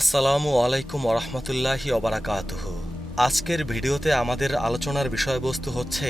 আসসালামু আলাইকুম ওরহমতুল্লাহি ওবরাকাতুহ। আজকের ভিডিওতে আমাদের আলোচনার বিষয়বস্তু হচ্ছে,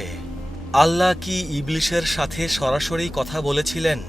আল্লাহ কি ইবলিশের সাথে সরাসরি কথা বলেছিলেন?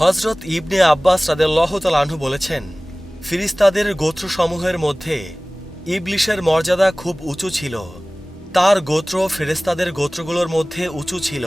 হজরত ইবনে আব্বাস রাদেল্লাহ তালাহু বলেছেন, ফিরিস্তাদের গোত্রসমূহের মধ্যে ইবলিশের মর্যাদা খুব উঁচু ছিল। তার গোত্র ফেরেস্তাদের গোত্রগুলোর মধ্যে উঁচু ছিল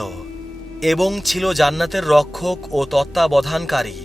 এবং ছিল জান্নাতের রক্ষক ও তত্ত্বাবধানকারী।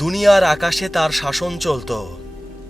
দুনিয়ার আকাশে তার শাসন চলত।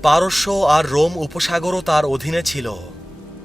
পারস্য আর রোম উপসাগরও তার অধীনে ছিল।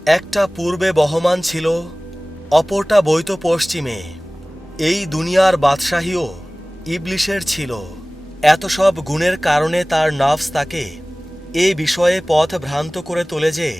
একটা পূর্বে বহমান ছিল, অপরটা বৈত পশ্চিমে। এই দুনিয়ার বাদশাহীও ইবলিশের ছিল। এত সব গুণের কারণে তার নাফস তাকে এ বিষয়ে পথ ভ্রান্ত করে তোলে যে,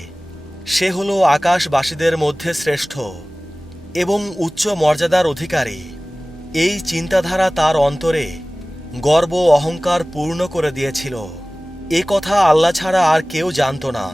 সে হল আকাশবাসীদের মধ্যে শ্রেষ্ঠ এবং উচ্চ মর্যাদার অধিকারী। এই চিন্তাধারা তার অন্তরে গর্ব অহংকার পূর্ণ করে দিয়েছিল। এ কথা আল্লাহ ছাড়া আর কেউ জানত না।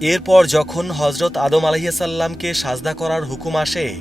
এরপর যখন হজরত আদম আলহিসাল্লামকে সাজদা করার হুকুম আসে,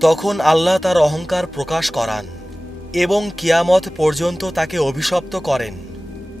তখন আল্লাহ তার অহংকার প্রকাশ করান এবং কিয়ামত পর্যন্ত তাকে অভিশপ্ত করেন।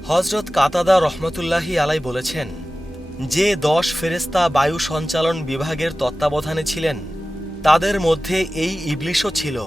হজরত কাতাদা রহমতুল্লাহি আলাই বলেছেন, যে দশ ফেরেস্তা বায়ু সঞ্চালন বিভাগের তত্ত্বাবধানে ছিলেন, তাদের মধ্যে এই ইবলিশও ছিল।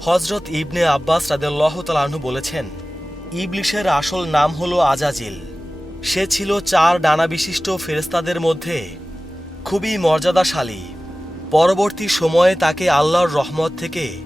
হজরত ইবনে আব্বাস রাদেল্লাহ তালাহু বলেছেন, ইবলিশের আসল নাম হল আজাজিল। সে ছিল চার ডানা বিশিষ্ট ফেরেস্তাদের মধ্যে খুবই মর্যাদাশালী। পরবর্তী সময়ে তাকে আল্লাহর রহমত থেকে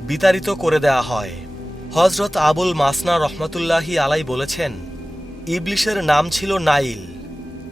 বিতাড়িত করে দেয়া হয়। হজরত আবুল মাসনা রহমতুল্লাহি আলাই বলেছেন, ইবলিশের নাম ছিল নাইল।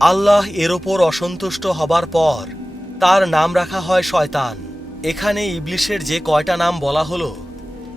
আল্লাহ এর ওপর অসন্তুষ্ট হবার পর তার নাম রাখা হয় শয়তান। এখানে ইবলিশের যে কয়টা নাম বলা হলো,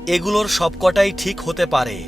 এগুলোর সবকটাই ঠিক হতে পারে।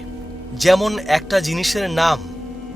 যেমন একটা জিনিসের নাম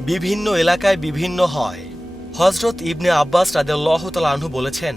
বিভিন্ন এলাকায় বিভিন্ন হয়। হজরত ইবনে আব্বাস রাদেল্লাহ তালাহু বলেছেন,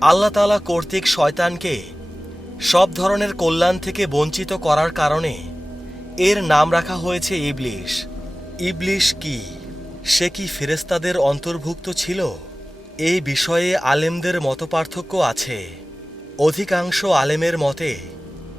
আল্লাহ তালা কর্তৃক শয়তানকে সব ধরনের কল্যাণ থেকে বঞ্চিত করার কারণে এর নাম রাখা হয়েছে ইবলিশ। ইবলিশ কি? সে কি ফেরেস্তাদের অন্তর্ভুক্ত ছিল? এই বিষয়ে আলেমদের মতপার্থক্য আছে। অধিকাংশ আলেমের মতে,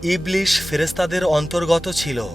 ইবলিশ ফেরেস্তাদের অন্তর্গত ছিল।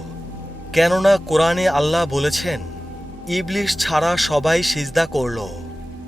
কেননা কোরআনে আল্লাহ বলেছেন ইবলিশ ছাড়া সবাই সিজদা করল।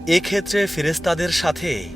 এক্ষেত্রে ফেরেস্তাদের সাথে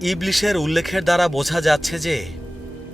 ইবলিশের উল্লেখের দ্বারা বোঝা যাচ্ছে যে,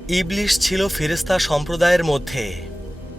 ইবলিশ ছিল ফেরেস্তা সম্প্রদায়ের মধ্যে।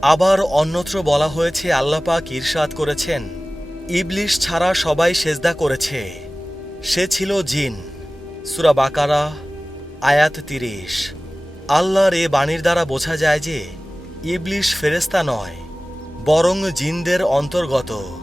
আবার অন্যত্র বলা হয়েছে আল্লাপাক ঈর্ষাদ করেছেন, ইবলিশ ছাড়া সবাই সেজদা করেছে। সে ছিল জিন। সুরা বাকারা, আয়াত তিরিশ। আল্লাহর এ বাণীর দ্বারা বোঝা যায় যে, ইবলিশ ফেরেস্তা নয়, বরং জিনদের অন্তর্গত।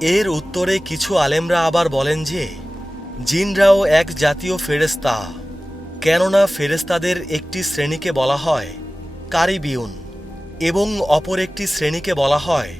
এর উত্তরে কিছু আলেমরা আবার বলেন যে, জিনরাও এক জাতীয় ফেরেস্তা কেননা ফেরেস্তাদের একটি শ্রেণীকে বলা হয় কারিবিউন এবং অপর একটি শ্রেণীকে বলা হয়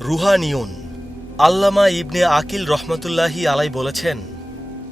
রুহানিউন। আল্লামা ইবনে আকিল রহমতুল্লাহি আলাই বলেছেন,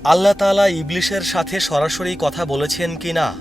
আল্লাহ তালা ইবলিশের সাথে সরাসরি কথা বলেছেন কিনা,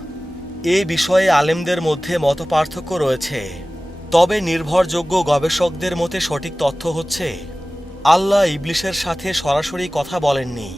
এ বিষয়ে আলেমদের মধ্যে মতপার্থক্য রয়েছে। তবে নির্ভরযোগ্য গবেষকদের মতে সঠিক তথ্য হচ্ছে আল্লাহ ইবলিশের সাথে সরাসরি কথা বলেননি,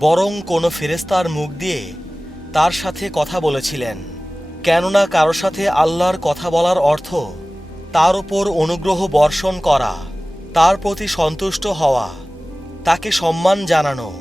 বরং কোনো ফেরেস্তার মুখ দিয়ে তার সাথে কথা বলেছিলেন। কেননা কারও সাথে আল্লাহর কথা বলার অর্থ তার উপর অনুগ্রহ বর্ষণ করা, তার প্রতি সন্তুষ্ট হওয়া, তাকে সম্মান জানানো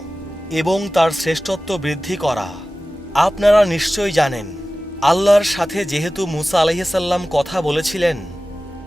এবং তার শ্রেষ্ঠত্ব বৃদ্ধি করা। আপনারা নিশ্চয়ই জানেন, আল্লাহর সাথে যেহেতু মুসা আলাইসাল্লাম কথা বলেছিলেন,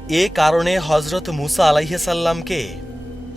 এ কারণে হজরত মুসা আলাইসাল্লামকে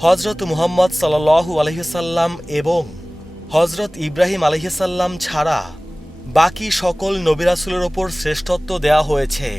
হজরত মুহাম্মদ সাল্লু আলহিসাল্লাম এবং হজরত ইব্রাহিম আলহিসাল্লাম ছাড়া বাকি সকল নবিরাসুলের ওপর শ্রেষ্ঠত্ব দেয়া হয়েছে।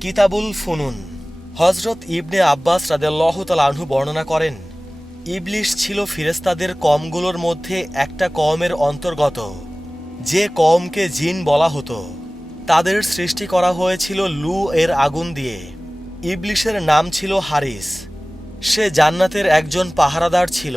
কিতাবুল ফুনুন। হজরত ইবনে আব্বাস রাদেল্লাহ তালাহু বর্ণনা করেন, ইবলিশ ছিল ফিরেস্তাদের কমগুলোর মধ্যে একটা কমের অন্তর্গত। যে কমকে জিন বলা হতো, তাদের সৃষ্টি করা হয়েছিল লু এর আগুন দিয়ে। ইবলিশের নাম ছিল হারিস। সে জান্নাতের একজন পাহারাদার ছিল।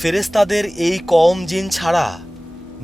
ফেরেস্তাদের এই কম জিন ছাড়া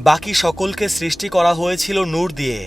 বাকি সকলকে সৃষ্টি করা হয়েছিল নূর দিয়ে,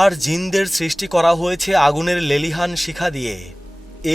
আর জিনদের সৃষ্টি করা হয়েছে আগুনের লেলিহান শিখা দিয়ে।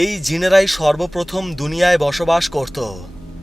এই জিনেরাই সর্বপ্রথম দুনিয়ায় বসবাস করত।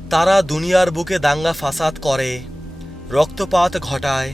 তারা দুনিয়ার বুকে দাঙ্গা ফাসাদ করে, রক্তপাত ঘটায়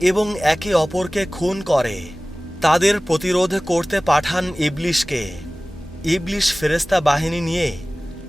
এবং একে অপরকে খুন করে। তাদের প্রতিরোধ করতে পাঠান ইবলিশকে। ইবলিশ ফেরেস্তা বাহিনী নিয়ে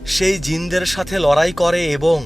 সেই জিনদের সাথে লড়াই করে এবং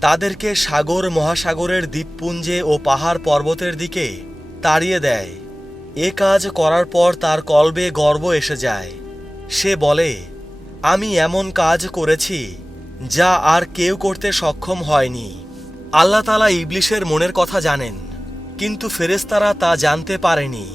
তাদেরকে সাগর মহাসাগরের দ্বীপপুঞ্জে ও পাহাড় পর্বতের দিকে তাড়িয়ে দেয়। এ কাজ করার পর তার কলবে গর্ব এসে যায়। সে বলে, আমি এমন কাজ করেছি যা আর কেউ করতে সক্ষম হয়নি। আল্লাহ তালা ইবলিশের মনের কথা জানেন, কিন্তু ফেরেস্তারা তা জানতে পারেনি।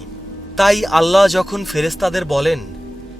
তাই আল্লাহ যখন ফেরেস্তাদের বলেন,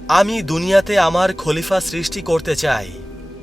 আমি দুনিয়াতে আমার খলিফা সৃষ্টি করতে চাই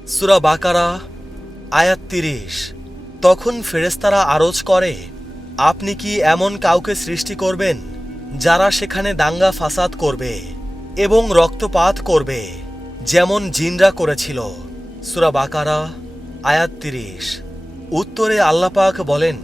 সুরা বাকারা, আয়াত তিরিশ। তখন ফেরেস্তারা আরজ করে, আপনি কি এমন কাউকে সৃষ্টি করবেন, যারা সেখানে দাঙ্গা ফাসাদ করবে এবং রক্তপাত করবে, যেমন জিনরা করেছিল? সুরা বাকারা, আয়াত তিরিশ। উত্তরে আল্লাপাক বলেন,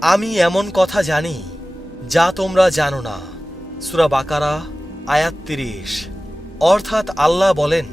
আমি এমন কথা জানি, যা তোমরা জানো না। সুরা বাকারা, আয়াত তিরিশ। অর্থাৎ আল্লাহ বলেন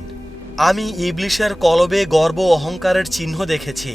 আমি ইবলিশের কলবে গর্ব অহংকারের চিহ্ন দেখেছি,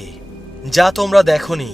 যা তোমরা দেখনি।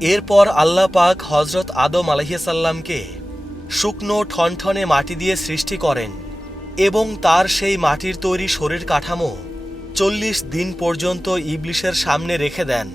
এরপর আল্লাহ পাক হজরত আদম আলহিসাল্লামকে শুকনো ঠনঠনে মাটি দিয়ে সৃষ্টি করেন এবং তার সেই মাটির তৈরি শরীর কাঠামো চল্লিশ দিন পর্যন্ত ইবলিশের সামনে রেখে দেন।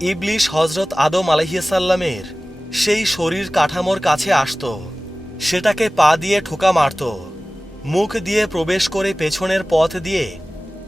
ইবলিশ হজরত আদম আলহিসাল্লামের সেই শরীর কাঠামোর কাছে আসত। সেটাকে পা দিয়ে ঠোকা মারত, মুখ দিয়ে প্রবেশ করে পেছনের পথ দিয়ে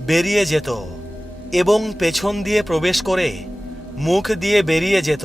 বেরিয়ে যেত এবং পেছন দিয়ে প্রবেশ করে মুখ দিয়ে বেরিয়ে যেত।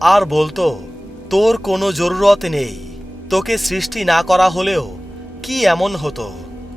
আর বলতো, তোর কোনো জরুরত নেই। তোকে সৃষ্টি না করা হলেও কি এমন হতো?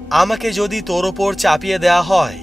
আমাকে যদি তোর ওপর চাপিয়ে দেয়া হয়,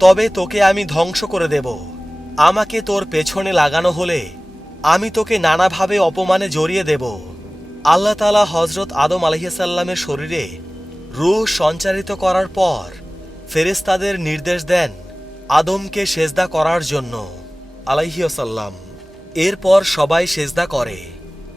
তবে তোকে আমি ধ্বংস করে দেব। আমাকে তোর পেছনে লাগানো হলে আমি তোকে নানাভাবে অপমানে জড়িয়ে দেব। আল্লাহ তালা হজরত আদম আলহিসাল্লামের শরীরে রুহ সঞ্চারিত করার পর ফেরেস্তাদের নির্দেশ দেন আদমকে সেজদা করার জন্য আলাইহিয়াসাল্লাম এরপর সবাই সেজদা করে,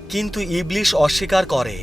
কিন্তু ইবলিশ অস্বীকার করে।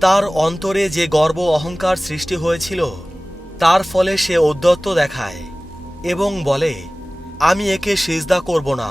তার অন্তরে যে গর্ব অহংকার সৃষ্টি হয়েছিল, তার ফলে সে ঔদ্ধত্য দেখায় এবং বলে, আমি একে সেজদা করব না।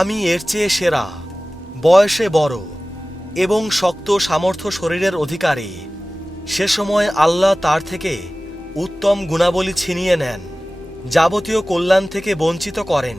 আমি এর চেয়ে সেরা, বয়সে বড় এবং শক্ত সামর্থ্য শরীরের অধিকারী। সে সময় আল্লাহ তার থেকে উত্তম গুণাবলী ছিনিয়ে নেন, যাবতীয় কল্যাণ থেকে বঞ্চিত করেন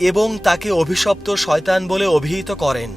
এবং তাকে অভিশপ্ত শয়তান বলে অভিহিত করেন।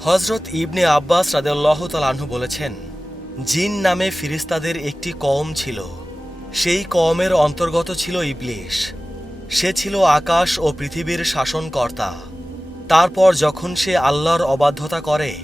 হজরত ইবনে আব্বাস রাদেল্লাহ তালাহু বলেছেন, জিন নামে ফিরিস্তাদের একটি কম ছিল। সেই কমের অন্তর্গত ছিল ইবলিশ। সে ছিল আকাশ ও পৃথিবীর শাসনকর্তা। তারপর যখন সে আল্লাহর অবাধ্যতা করে,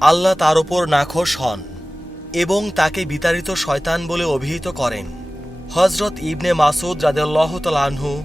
আল্লাহ তার ওপর নাখোশ হন এবং তাকে বিতাড়িত শয়তান বলে অভিহিত করেন। হজরত ইবনে মাসুদ রাদেল্লাহ তালাহু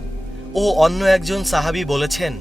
ও অন্য একজন সাহাবি বলেছেন,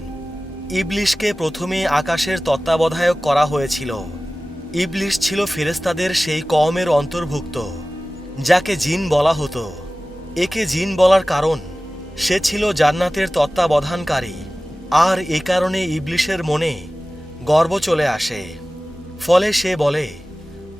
ইবলিশকে প্রথমে আকাশের তত্ত্বাবধায়ক করা হয়েছিল। ইবলিশ ছিল ফেরেস্তাদের সেই কমের অন্তর্ভুক্ত, যাকে জিন বলা হতো। একে জিন বলার কারণ, সে ছিল জান্নাতের তত্ত্বাবধানকারী, আর এ কারণে ইবলিশের মনে গর্ব চলে আসে। ফলে সে বলে,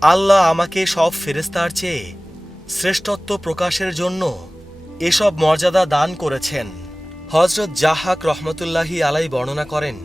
আল্লাহ আমাকে সব ফেরেস্তার চেয়ে শ্রেষ্ঠত্ব প্রকাশের জন্য এসব মর্যাদা দান করেছেন। হজরত জাহাক রহমতুল্লাহি আলাই বর্ণনা করেন,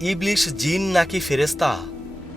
ইবলিশ জিন নাকি ফেরেস্তা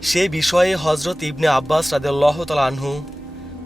সে বিষয়ে হজরত ইবনে আব্বাস রাদেল্লাহ তালাহু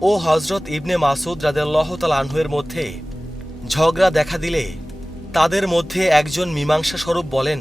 ও হজরত ইবনে মাসুদ রাদেল্লাহ তালাহুয়ের মধ্যে ঝগড়া দেখা দিলে তাদের মধ্যে একজন মীমাংসা স্বরূপ বলেন,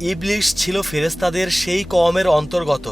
ইবলিশ ছিল ফেরেস্তাদের সেই কওমের অন্তর্গত,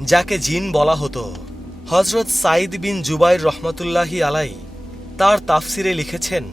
যাকে জিন বলা হতো। হজরত সাইদ বিন জুবাইর রহমতুল্লাহি আলাই তার তাফসিরে লিখেছেন,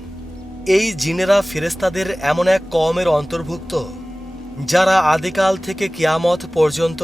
এই জিনেরা ফেরেস্তাদের এমন এক কওমের অন্তর্ভুক্ত, যারা আদিকাল থেকে কিয়ামত পর্যন্ত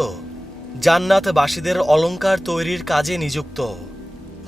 জান্নাতবাসীদের অলংকার তৈরির কাজে নিযুক্ত।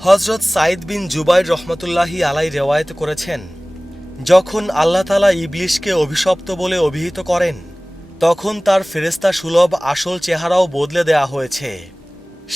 হজরত সাইদ বিন জুবাইর রহমতুল্লাহি আলাই রেওয়ায়ত করেছেন, যখন আল্লাহ তালা ইবলিশকে অভিশপ্ত বলে অভিহিত করেন, তখন তার ফেরেস্তা সুলভ আসল চেহারাও বদলে দেয়া হয়েছে।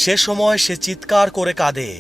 সে সময় সে চিৎকার করে কাঁদে,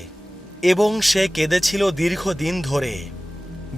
এবং সে কেঁদেছিল দীর্ঘদিন ধরে।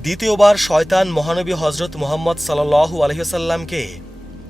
দ্বিতীয়বার শয়তান মহানবী হজরত মোহাম্মদ সাল্লু আলহিসাল্লামকে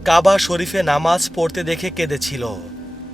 কাবা শরীফে নামাজ পড়তে দেখে কেঁদেছিল।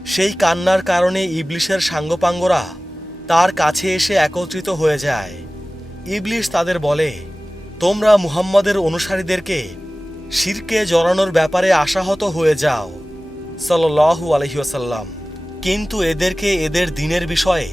সেই কান্নার কারণে ইবলিশের সাঙ্গপাঙ্গরা তার কাছে এসে একত্রিত হয়ে যায়। ইবলিশ তাদের বলে, তোমরা মুহাম্মদের অনুসারীদেরকে শিরকে জড়ানোর ব্যাপারে আশাহত হয়ে যাও। সাল্লু আলহিউসাল্লাম কিন্তু এদেরকে এদের দিনের বিষয়ে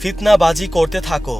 ফিতনাবাজি করতে থাকো,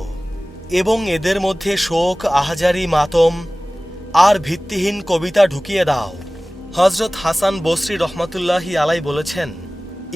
এবং এদের মধ্যে শোক, আহাজারি, মাতম আর ভিত্তিহীন কবিতা ঢুকিয়ে দাও। হজরত হাসান বসরি রহমাতুল্লাহি আলাই বলেছেন,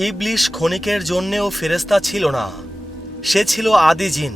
ইবলিশ ক্ষণিকের জন্যেও ফেরেস্তা ছিল না, সে ছিল আদি জিন,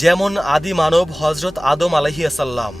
যেমন আদি মানব হজরত আদম আলহিয়াসাল্লাম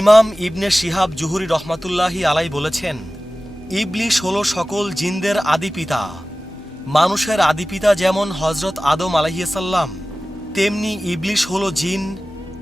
ইমাম ইবনে শিহাব জুহুরি রহমাতুল্লাহি আলাই বলেছেন, ইবলিশ হল সকল জিনদের আদি পিতা মানুষের আদি পিতা যেমন হজরত আদম আলহিয়াসাল্লাম তেমনি ইবলিশ হল জিন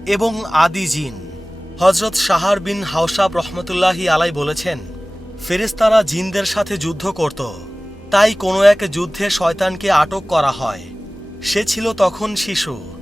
এবং আদি জিন। হজরত শাহার বিন হাওসাব রহমতুল্লাহি আলাই বলেছেন ফেরেস্তারা জিনদের সাথে যুদ্ধ করত, তাই কোনো এক যুদ্ধে শয়তানকে আটক করা হয়। সে ছিল তখন শিশু,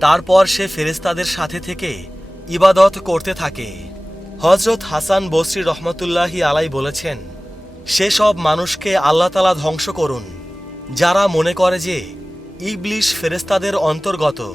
তারপর সে ফেরেস্তাদের সাথে থেকে ইবাদত করতে থাকে। হজরত হাসান বসরি রহমতুল্লাহি আলাই বলেছেন সেসব মানুষকে আল্লাহতালা ধ্বংস করুন। যারা মনে করে যে ইবলিশ ফেরেস্তাদের অন্তর্গত,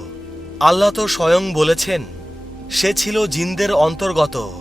আল্লাহ তো স্বয়ং বলেছেন, সে ছিল জিনদের অন্তর্গত।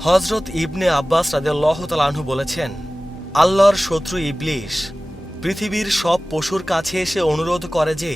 হজরত ইবনে আব্বাস রাদেল্লাহ বলেছেন, আল্লাহর শত্রু ইবলিশ, পৃথিবীর সব পশুর কাছে এসে অনুরোধ করে যে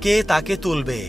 কে তাকে তুলবে,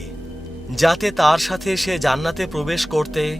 যাতে তার সাথে সে জান্নাতে প্রবেশ করতে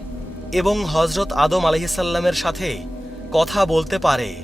এবং হজরত আদম আলহিসাল্লামের সাথে কথা বলতে পারে।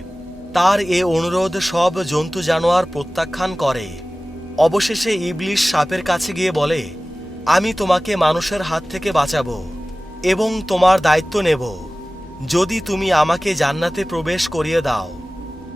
তার এ অনুরোধ সব জন্তু জানোয়ার প্রত্যাখ্যান করে। অবশেষে ইবলিশ সাপের কাছে গিয়ে বলে, আমি তোমাকে মানুষের হাত থেকে বাঁচাবো এবং তোমার দায়িত্ব নেব। যদি তুমি আমাকে জান্নাতে প্রবেশ করিয়ে দাও,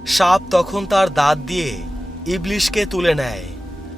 সাপ তখন তার দাঁত দিয়ে ইবলিশকে তুলে নেয়।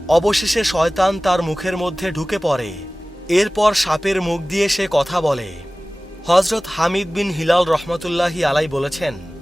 অবশেষে শয়তান তার মুখের মধ্যে ঢুকে পড়ে। এরপর সাপের মুখ দিয়ে সে কথা বলে। হজরত হামিদ বিন হিলাল রহমতুল্লাহি আলাই বলেছেন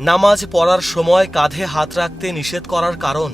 নামাজ পড়ার সময় কাঁধে হাত রাখতে নিষেধ করার কারণ।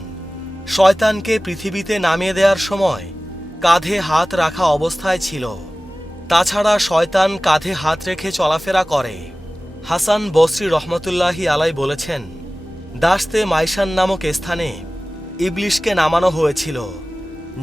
শয়তানকে পৃথিবীতে নামিয়ে দেওয়ার সময় কাঁধে হাত রাখা অবস্থায় ছিল। তাছাড়া শয়তান কাঁধে হাত রেখে চলাফেরা করে। হাসান বসরি রহমতুল্লাহি আলাই বলেছেন, দাসতে মাইশান নামক স্থানে ইবলিশকে নামানো হয়েছিল,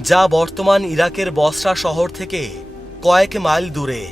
যা বর্তমান ইরাকের বসরা শহর থেকে কয়েক মাইল দূরে।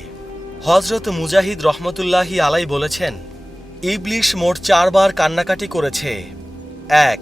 হজরত মুজাহিদ রহমতুল্লাহি আলাই বলেছেন ইবলিশ মোট চারবার কান্নাকাটি করেছে। এক,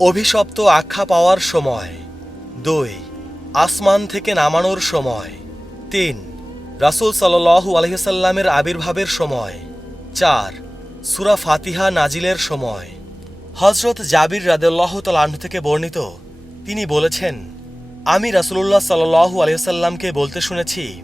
অভিশপ্ত আখ্যা পাওয়ার সময়। দুই, আসমান থেকে নামানোর সময়। তিন, রাসুল সাল্লু আলহিসাল্লামের আবির্ভাবের সময়। চার, সুরা ফাতিহা নাজিলের সময়। হজরত জাবির রাদেল্লাহ তালাহ থেকে বর্ণিত, তিনি বলেছেন, আমি রাসুলুল্লাহ সাল্লু আলহিসাল্লামকে বলতে শুনেছি,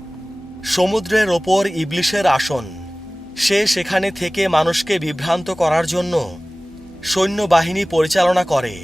সমুদ্রের ওপর ইবলিশের আসন সে সেখানে থেকে মানুষকে বিভ্রান্ত করার জন্য সৈন্যবাহিনী পরিচালনা করে।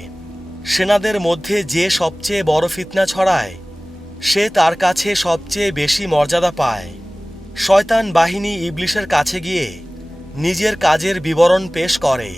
সেনাদের মধ্যে যে সবচেয়ে বড় ফিতনা ছড়ায়, সে তার কাছে সবচেয়ে বেশি মর্যাদা পায়। শয়তান বাহিনী ইবলিশের কাছে গিয়ে নিজের কাজের বিবরণ পেশ করে।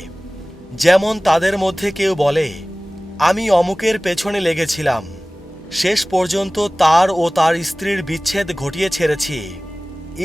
যেমন তাদের মধ্যে কেউ বলে, আমি অমুকের পেছনে লেগেছিলাম। শেষ পর্যন্ত তার ও তার স্ত্রীর বিচ্ছেদ ঘটিয়ে ছেড়েছি।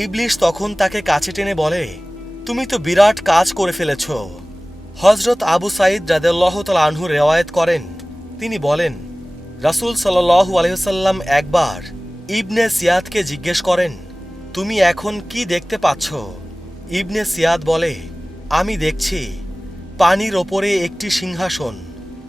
ইবলিশ তখন তাকে কাছে টেনে বলে, তুমি তো বিরাট কাজ করে ফেলেছ। হজরত আবু সাইদ রাদেল্লাহ আনহু রেওয়ায়ত করেন। তিনি বলেন, রাসুল সাল্লু আলহিসাল্লাম একবার ইবনে সিয়াদকে জিজ্ঞেস করেন, তুমি এখন কি দেখতে পাচ্ছ? ইবনে সিয়াদ বলে, আমি দেখছি পানির ওপরে একটি সিংহাসন।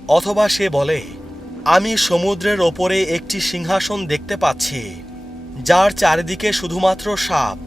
অথবা সে বলে, আমি সমুদ্রের ওপরে একটি সিংহাসন দেখতে পাচ্ছি। যার চারিদিকে শুধুমাত্র সাপ।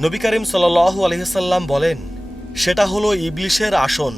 নবী করিম সাল্লাহ আলহিসাল্লাম বলেন, সেটা হলো ইবলিশের আসন।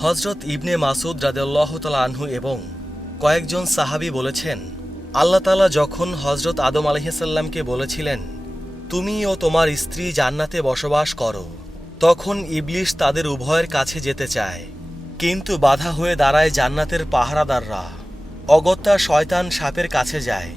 হজরত ইবনে মাসুদ রাদেল্লাহ আনহু এবং কয়েকজন সাহাবি বলেছেন, আল্লাহ তালা যখন হজরত আদম আলহিসাল্লামকে বলেছিলেন, তুমি ও তোমার স্ত্রী জান্নাতে বসবাস করো তখন ইবলিশ তাদের উভয়ের কাছে যেতে চায়। কিন্তু বাধা হয়ে দাঁড়ায় জান্নাতের পাহারাদাররা। অগত্যা শয়তান সাপের কাছে যায়।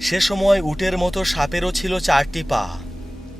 সে সময় উটের মতো সাপেরও ছিল চারটি পা,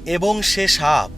এবং সে সাপ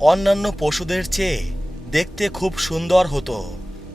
অন্যান্য পশুদের চেয়ে দেখতে খুব সুন্দর হতো।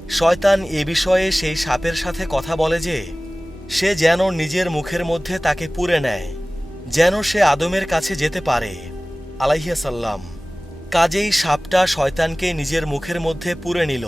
শয়তান এ বিষয়ে সেই সাপের সাথে কথা বলে যে, সে যেন নিজের মুখের মধ্যে তাকে পুরে নেয়, যেন সে আদমের কাছে যেতে পারে। আলাইহাসাল্লাম কাজেই সাপটা শয়তানকে নিজের মুখের মধ্যে পুরে নিল,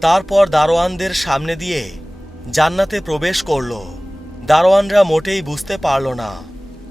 তারপর দারোয়ানদের সামনে দিয়ে জান্নাতে প্রবেশ করল। দারোয়ানরা মোটেই বুঝতে পারল না।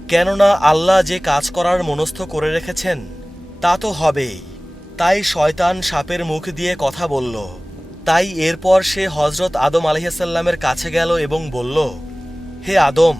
কেননা আল্লাহ যে কাজ করার মনস্থ করে রেখেছেন, তা তো হবেই। তাই শয়তান সাপের মুখ দিয়ে কথা বলল। তাই এরপর সে হজরত আদম আলহিসাল্লামের কাছে গেল এবং বলল, হে আদম,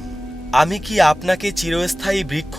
আমি কি আপনাকে চিরস্থায়ী বৃক্ষ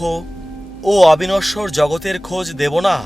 ও অবিনশ্বর জগতের খোঁজ দেব না?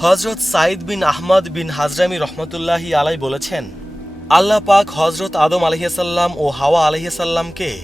হজরত সাইদ বিন আহমদ বিন হাজরামি রহমতুল্লাহি আলাই বলেছেন আল্লাহ পাক হজরত আদম আলহিসাল্লাম ও হাওয়া আলহিসাল্লামকে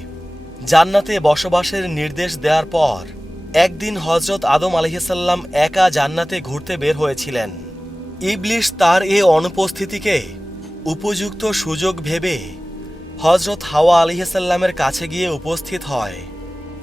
জান্নাতে বসবাসের নির্দেশ দেওয়ার পর একদিন হজরত আদম আলহিসাল্লাম একা জান্নাতে ঘুরতে বের হয়েছিলেন। ইবলিশ তার এ অনুপস্থিতিকে উপযুক্ত সুযোগ ভেবে হজরত হাওয়া আলহিসাল্লামের কাছে গিয়ে উপস্থিত হয়।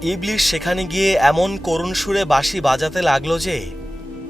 ইবলিশ সেখানে গিয়ে এমন করুণ সুরে বাঁশি বাজাতে লাগল যে,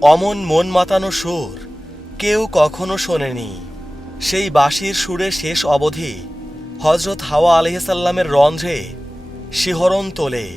অমন মন মাতানো সুর কেউ কখনো শোনেনি। সেই বাঁশির সুরে শেষ অবধি হজরত হাওয়া আলহিসাল্লামের রন্ধ্রে শিহরণ তোলে।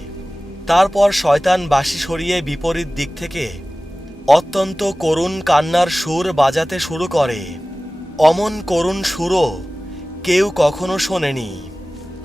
তারপর শয়তান বাঁশি সরিয়ে বিপরীত দিক থেকে অত্যন্ত করুণ কান্নার সুর বাজাতে শুরু করে। অমন করুণ সুরও কেউ কখনো শোনেনি।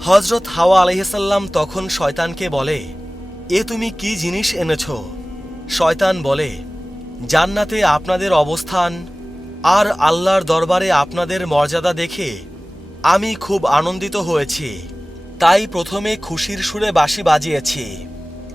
হজরত হাওয়া আলহিসাল্লাম তখন শয়তানকে বলে, এ তুমি কি জিনিস এনেছ? শয়তান বলে, জান্নাতে আপনাদের অবস্থান আর আল্লাহর দরবারে আপনাদের মর্যাদা দেখে আমি খুব আনন্দিত হয়েছি। তাই প্রথমে খুশির সুরে বাঁশি বাজিয়েছি।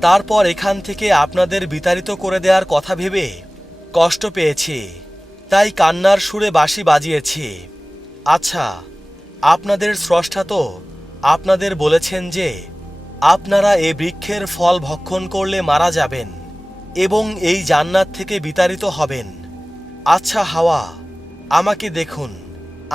তারপর এখান থেকে আপনাদের বিতাড়িত করে দেওয়ার কথা ভেবে কষ্ট পেয়েছি। তাই কান্নার সুরে বাঁশি বাজিয়েছি। আচ্ছা আপনাদের স্রষ্টা তো আপনাদের বলেছেন যে আপনারা এ বৃক্ষের ফল ভক্ষণ করলে মারা যাবেন এবং এই জান্নাত থেকে বিতাড়িত হবেন। আচ্ছা হাওয়া, আমাকে দেখুন।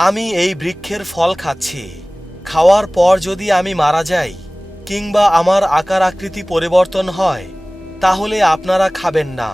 আমি এই বৃক্ষের ফল খাচ্ছি। খাওয়ার পর যদি আমি মারা যাই, কিংবা আমার আকার আকৃতি পরিবর্তন হয়, তাহলে আপনারা খাবেন না।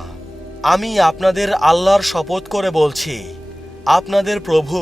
আমি আপনাদের আল্লাহর শপথ করে বলছি, আপনাদের প্রভু,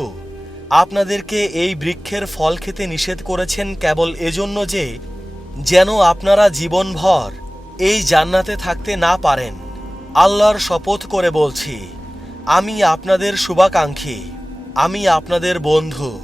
আপনাদেরকে এই বৃক্ষের ফল খেতে নিষেধ করেছেন কেবল এজন্য যে, যেন আপনারা জীবনভর এই জান্নাতে থাকতে না পারেন। আল্লাহর শপথ করে বলছি। আমি আপনাদের শুভাকাঙ্ক্ষী। আমি আপনাদের বন্ধু।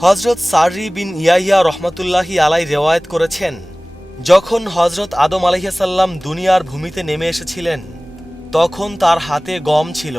হজরত সারি বিন ইয়াহিয়া রহমতুল্লাহি আলাই রেওয়ায়ত করেছেন, যখন হজরত আদম আলহিসাল্লাম দুনিয়ার ভূমিতে নেমে এসেছিলেন, তখন তার হাতে গম ছিল,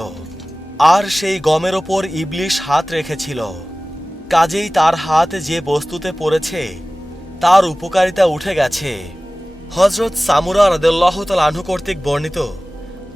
আর সেই গমের ওপর ইবলিশ হাত রেখেছিল। কাজেই তার হাত যে বস্তুতে পড়েছে, তার উপকারিতা উঠে গেছে। হজরত সামুরা রদুল্লাহ তাল কর্তৃক বর্ণিত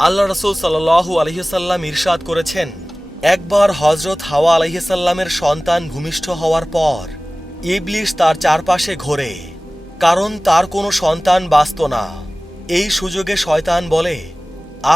আল্লাহ রসুল সাল্লাহু আলহিসাল্লাম ইরশাদ করেছেন, একবার হজরত হাওয়া আলহিসাল্লামের সন্তান ভূমিষ্ঠ হওয়ার পর ইবলিশ তার চারপাশে ঘোরে, কারণ তার কোনো সন্তান বাঁচত না। এই সুযোগে শয়তান বলে,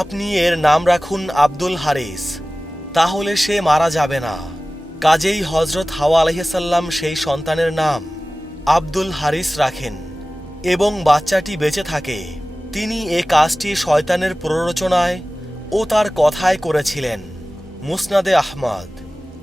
আপনি এর নাম রাখুন আব্দুল হারিস, তাহলে সে মারা যাবে না। কাজেই হজরত হাওয়া আলহিসাল্লাম সেই সন্তানের নাম আব্দুল হারিস রাখেন এবং বাচ্চাটি বেঁচে থাকে। তিনি এ কাজটি শয়তানের প্ররোচনায় ও তার কথায় করেছিলেন। মুসনাদে আহমদ।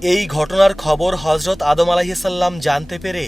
এই ঘটনার খবর হজরত আদম আলাহিসাল্লাম জানতে পেরে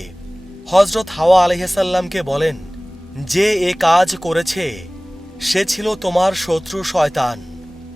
হজরত হাওয়া আলহিসাল্লামকে বলেন, যে এ কাজ করেছে, সে ছিল তোমার শত্রু শয়তান।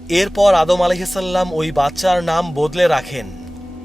এরপর আদম আলহিসাল্লাম ওই বাচ্চার নাম বদলে রাখেন।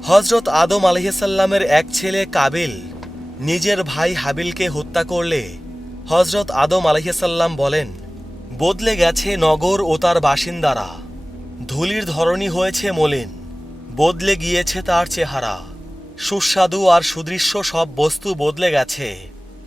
হজরত আদম আলহিসাল্লামের এক ছেলে কাবিল নিজের ভাই হাবিলকে হত্যা করলে হজরত আদম আলহিসাল্লাম বলেন বদলে গেছে নগর ও তার বাসিন্দারা। ধুলির ধরনই হয়েছে মলিন, বদলে গিয়েছে তার চেহারা। সুস্বাদু আর সুদৃশ্য সব বস্তু বদলে গেছে।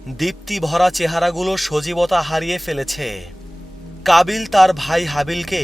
দীপ্তি ভরা চেহারাগুলো সজীবতা হারিয়ে ফেলেছে। কাবিল তার ভাই হাবিলকে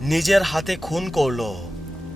নিজের হাতে খুন করল।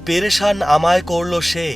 পেরেশান আমায় করল সে,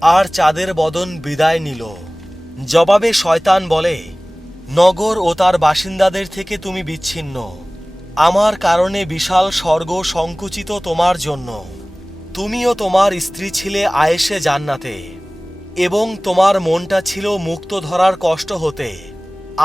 আর চাঁদের বদন বিদায় নিল। জবাবে শয়তান বলে, নগর ও তার বাসিন্দাদের থেকে তুমি বিচ্ছিন্ন। আমার কারণে বিশাল স্বর্গ সংকুচিত তোমার জন্য। তুমিও তোমার স্ত্রী ছিলে আয়েসে জান্নাতে, এবং তোমার মনটা ছিল মুক্ত ধরার কষ্ট হতে।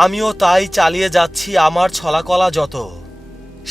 আমিও তাই চালিয়ে যাচ্ছি আমার ছলাকলা যত।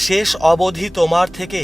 শেষ অবধি তোমার থেকে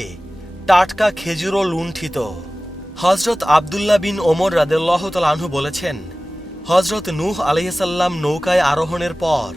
টাটকা খেজুরও লুণ্ঠিত। হজরত আবদুল্লাহ বিন ওমর রাদেল্লাহ তালাহু বলেছেন হজরত নূহ আলহিসাল্লাম নৌকায় আরোহণের পর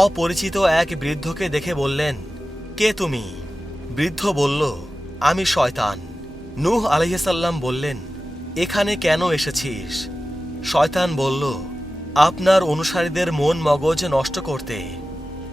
অপরিচিত এক বৃদ্ধকে দেখে বললেন কে তুমি? বৃদ্ধ বলল, আমি শয়তান। নূহ আলহিসাল্লাম বললেন, এখানে কেন এসেছিস? শয়তান বলল, আপনার অনুসারীদের মন মগজ নষ্ট করতে।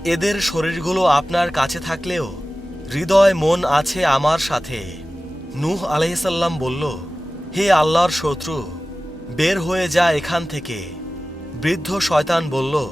এদের শরীরগুলো আপনার কাছে থাকলেও হৃদয় মন আছে আমার সাথে। নূহ আলহিসাল্লাম বলল, হে আল্লাহর শত্রু, বের হয়ে যা এখান থেকে। বৃদ্ধ শয়তান বলল,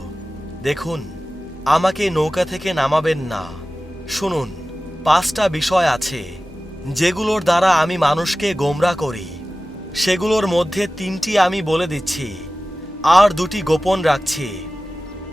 দেখুন, আমাকে নৌকা থেকে নামাবেন না। শুনুন, পাঁচটা বিষয় আছে, যেগুলোর দ্বারা আমি মানুষকে গোমরা করি। সেগুলোর মধ্যে তিনটি আমি বলে দিচ্ছি, আর দুটি গোপন রাখছি।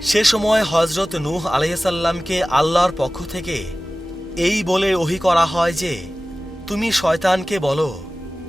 সে সময় হজরত নূহ আলাইসাল্লামকে আল্লাহর পক্ষ থেকে এই বলে ওহি করা হয় যে, তুমি শয়তানকে বলো,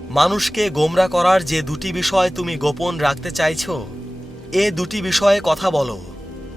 মানুষকে গোমরা করার যে দুটি বিষয় তুমি গোপন রাখতে চাইছো, এ দুটি বিষয়ে কথা বলো।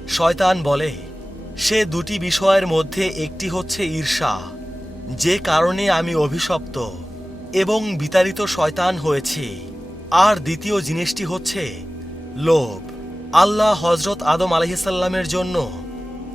শয়তান বলে সে দুটি বিষয়ের মধ্যে একটি হচ্ছে ঈর্ষা, যে কারণে আমি অভিশপ্ত এবং বিতাড়িত শয়তান হয়েছি। আর দ্বিতীয় জিনিসটি হচ্ছে লোভ। আল্লাহ হজরত আদম আলহিসাল্লামের জন্য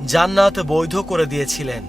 জান্নাত বৈধ করে দিয়েছিলেন।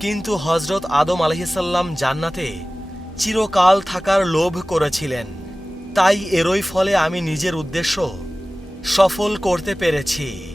কিন্তু হজরত আদম আলহিসাল্লাম জান্নাতে চিরকাল থাকার লোভ করেছিলেন। তাই এরই ফলে আমি নিজের উদ্দেশ্য সফল করতে পেরেছি।